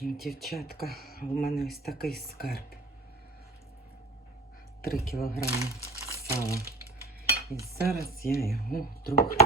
Дівчатка, у мене ось такий скарб. 3 кілограми сала. І зараз я його трохи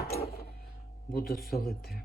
буду солити.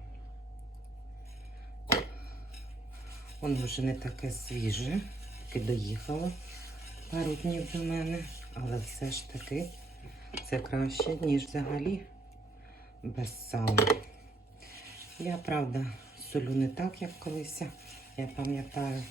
Воно вже не таке свіже, тільки доїхало пару днів до мене, але все ж таки це краще, ніж взагалі без сала. Я, правда, солю не так, як колись. Я пам'ятаю,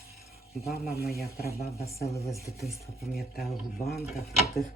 баба моя прабаба селила з дитинства, пам'ятаю, в банках, в таких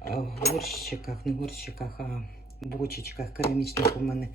е, горщиках, не горщиках, а бочечках керамічних у мене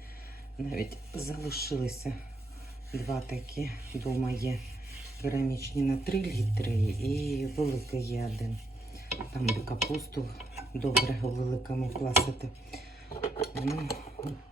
навіть залишилися два такі дома є керамічні на 3 літри і великий є один. Там капусту добре великому класити. Ну,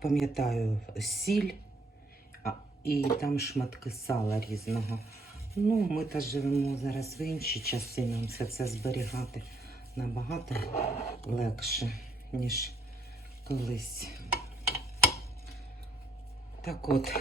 пам'ятаю, сіль і там шматки сала різного. Ну, ми та живемо зараз в інші часи, нам все це зберігати набагато легше, ніж колись. Так от,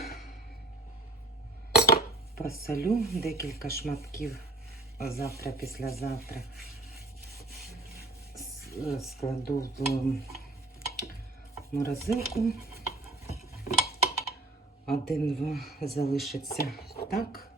посолю декілька шматків завтра, післязавтра. Складу в морозилку. Один-два залишиться так.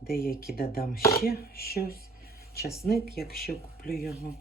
Деякі додам ще щось. Часник, якщо куплю його.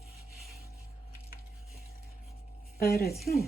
Перець, ну,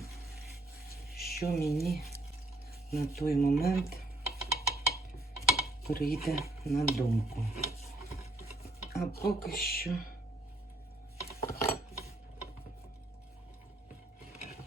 що мені на той момент прийде на думку. А поки що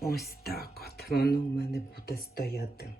ось так воно в мене буде стояти.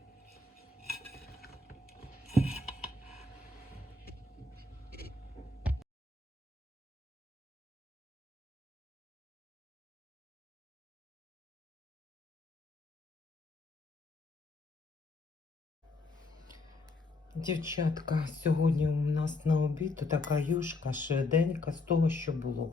Дівчатка, сьогодні у нас на обід така юшка швиденька з того, що було.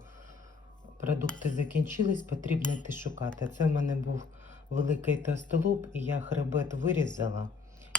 Продукти закінчились, потрібно йти шукати. Це в мене був великий тостолоб, і я хребет вирізала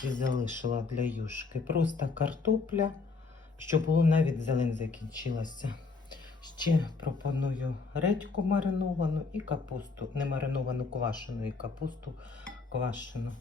і залишила для юшки. Просто картопля, що було навіть зелень закінчилася. Ще пропоную редьку мариновану і капусту. Не мариновану квашену і капусту квашену.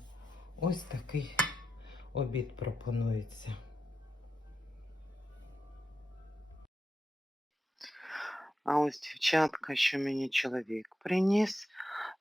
Ось такий обід пропонується. А ось дівчатка, що мені чоловік приніс.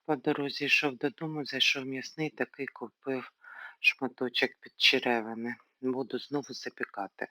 По дорозі йшов додому, зайшов м'ясний, такий купив шматочок під черевини. Буду знову запікати.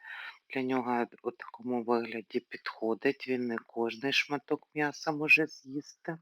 Для нього у такому вигляді підходить. Він не кожний шматок м'яса може з'їсти.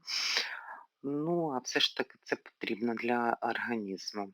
Ну, а все ж таки це потрібно для організму.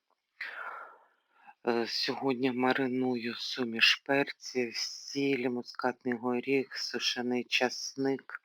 Е, Сьогодні мариную суміш перців, сіль, мускатний горіх, сушений часник,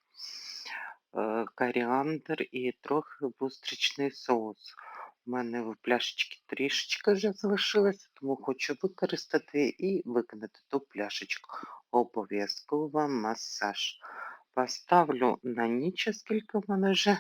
коріандр і трохи вустричний соус. У мене в пляшечці трішечки вже залишилося, тому хочу використати і викинути ту пляшечку. Обов'язково масаж. Поставлю на ніч, оскільки в мене вже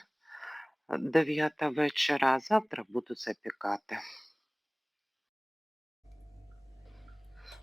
9 вечора, а завтра буду запікати.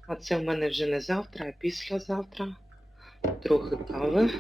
А це в мене вже не завтра, а післязавтра. Трохи кави.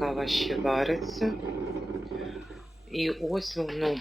Кава ще вариться. І ось воно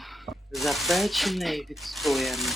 запечене і відстояне.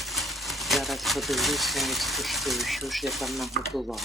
Зараз подивлюся і скуштую, що ж я там наготувала.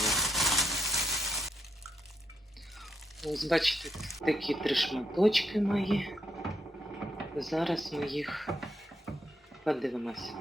Ось, бачите, такі три шматочки мої. Зараз ми їх подивимося.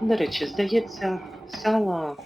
До речі, здається, сало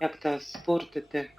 як-то спортити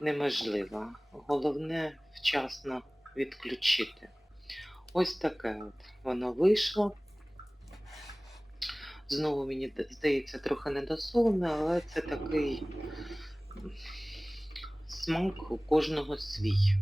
неможливо. Головне вчасно відключити. Ось таке от воно вийшло. Знову мені здається трохи недосолене, але це такий смак у кожного свій.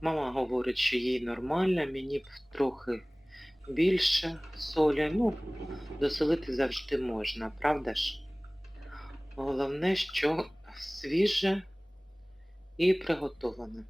Мама говорить, що їй нормально, мені б трохи більше солі. Ну, досолити завжди можна, правда ж? Головне, що свіже і приготоване.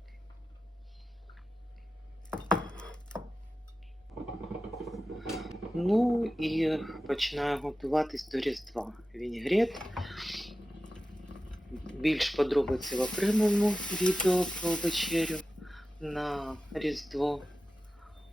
Ну і починаю готуватись до Різдва. Вінігрет. Більш подробиці в окремому відео про вечерю на Різдво.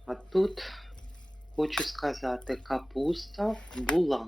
А тут хочу сказати, капуста була.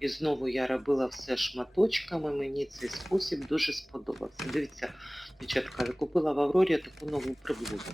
І знову я робила все шматочками. Мені цей спосіб дуже сподобався. Дивіться, дівчатка, я купила в Аврорі таку нову приблуду.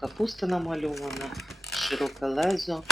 Капуста намальована, широке лезо.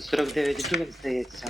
49 гривень, здається,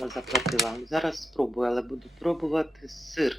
заплатила. Зараз спробую, але буду пробувати сир.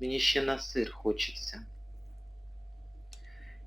Мені ще на сир хочеться.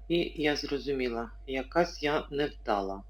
І я зрозуміла, якась я не вдала.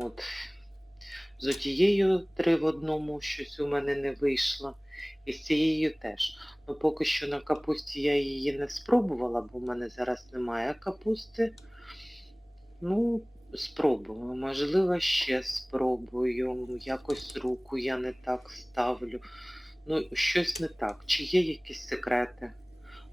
От. З отією три в одному щось у мене не вийшло. І з цією теж. Ну, поки що на капусті я її не спробувала, бо в мене зараз немає капусти. Ну, спробую. Можливо, ще спробую. Якось руку я не так ставлю. Ну, щось не так. Чи є якісь секрети?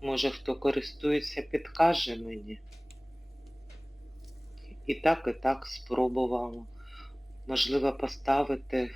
Може, хто користується, підкаже мені. І так, і так спробувала. Можливо, поставити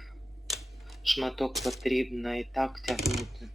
шматок потрібно і так тягнути.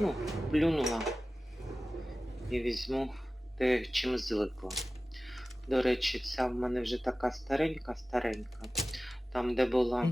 Ну, плюнула і візьму те, чим звикла. До речі, ця в мене вже така старенька-старенька. Там, де була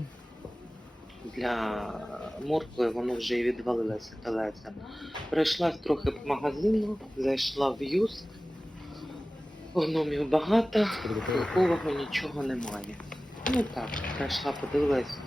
для моркви, воно вже і відвалилося телеця. Прийшла трохи по магазину, зайшла в юск. Гномів багато, толкового нічого немає. Ну так, прийшла, подивилась.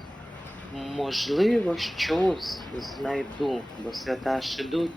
Можливо, щось знайду, бо свята ж ідуть.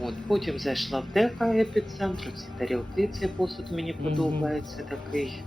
От, потім зайшла в дека епіцентру, ці тарілки, цей посуд мені подобається такий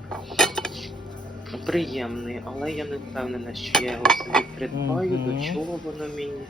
приємний, але я не впевнена, що я його собі придбаю, до чого воно мені.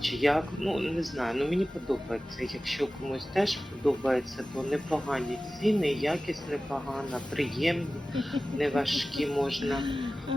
Чи як, ну не знаю, ну мені подобається. Якщо комусь теж подобається, то непогані ціни, якість непогана, приємні, не важкі можна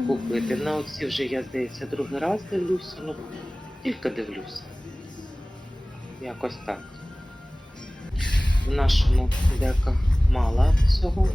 купити. На оці вже я, здається, другий раз дивлюся, ну тільки дивлюся. Якось так. В нашому дека мало всього.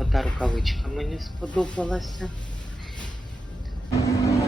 Ота рукавичка мені сподобалася.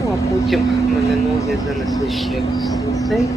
Ну, а потім мене ноги занесли ще в сенсей.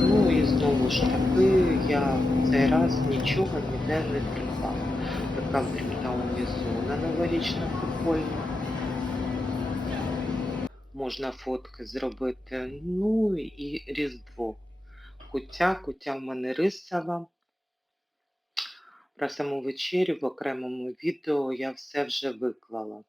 Ну і знову ж таки, я цей раз нічого ніде не придбала. Така дрібна унізона новорічна прикольна. Можна фотки зробити. Ну і Різдво. Куття, куття в мене рисова. Про саму вечерю в окремому відео я все вже виклала.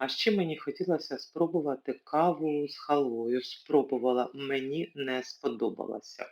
А ще мені хотілося спробувати каву з халвою. Спробувала, мені не сподобалося.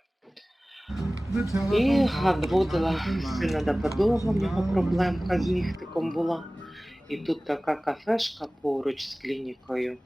І відводила сина до подолога, в нього проблемка з нігтиком була. І тут така кафешка поруч з клінікою,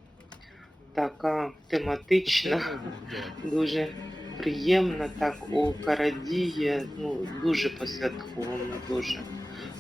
така тематична, дуже приємна, так око радіє, ну, дуже по-святковому, дуже.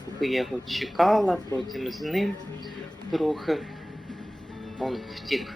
Поки я його чекала, потім з ним трохи он втік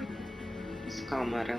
з камери.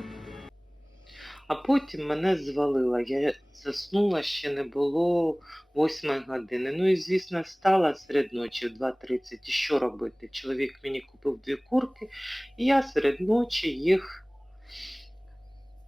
А потім мене звалило. Я заснула, ще не було 8 години. Ну і, звісно, встала серед ночі в 2.30. І що робити? Чоловік мені купив дві курки, і я серед ночі їх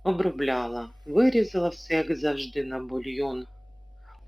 обробляла. Вирізала все, як завжди, на бульйон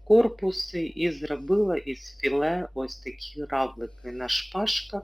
корпуси і зробила із філе ось такі равлики на шпажках.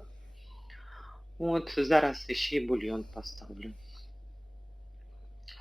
От зараз ще й бульйон поставлю.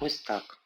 Ось так.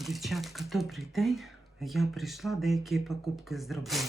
Дівчатка, добрий день. Я прийшла, деякі покупки зробила.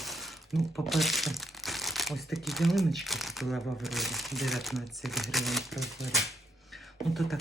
Ну, по-перше, ось такі ялиночки купила в Аврорі. 19 гривень прозорі. Ну, то так,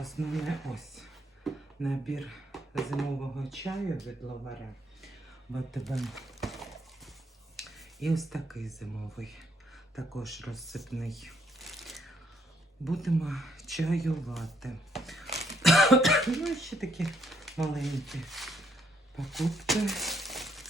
основне ось набір зимового чаю від ловаря ВТБ. І ось такий зимовий, також розсипний. Будемо чаювати. ну і ще такі маленькі покупки.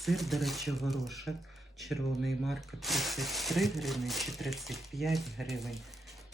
Сир, до речі, горошок. Червоної марки 33 гривні чи 35 гривень.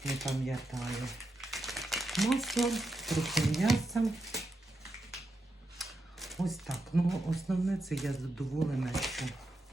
Не пам'ятаю. Масло, трохи м'яса. Ось так. Ну, основне це я задоволена, що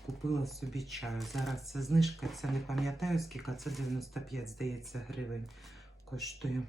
купила собі чаю. Зараз це знижка, це не пам'ятаю скільки, це 95, здається, гривень коштує.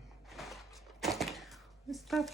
Ось так.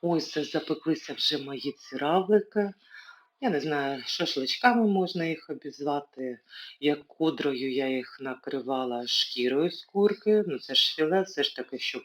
Ось запеклися вже мої циравлики. Я не знаю, шашличками можна їх обізвати. Як кудрою я їх накривала шкірою з курки. Ну це ж філе, все ж таки, щоб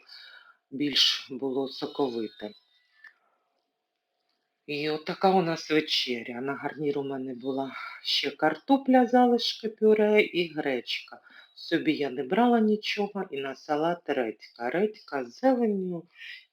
більш було соковите. І от така у нас вечеря. На гарнір у мене була ще картопля, залишки пюре і гречка. Собі я не брала нічого, і на салат редька. Редька з зеленню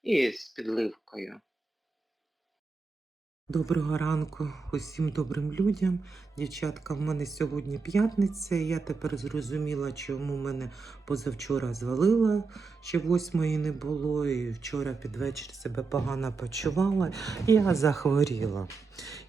і з підливкою. Доброго ранку усім добрим людям. Дівчатка, в мене сьогодні п'ятниця. Я тепер зрозуміла, чому мене позавчора звалила, ще восьмої не було, і вчора під вечір себе погано почувала. Я захворіла.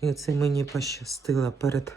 І це мені пощастило перед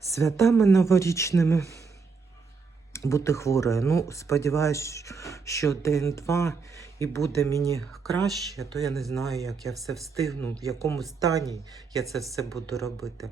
святами новорічними бути хворою. Ну, сподіваюсь, що день-два і буде мені краще, то я не знаю, як я все встигну, в якому стані я це все буду робити.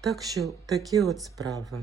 Так що такі от справи.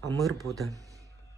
А мир буде.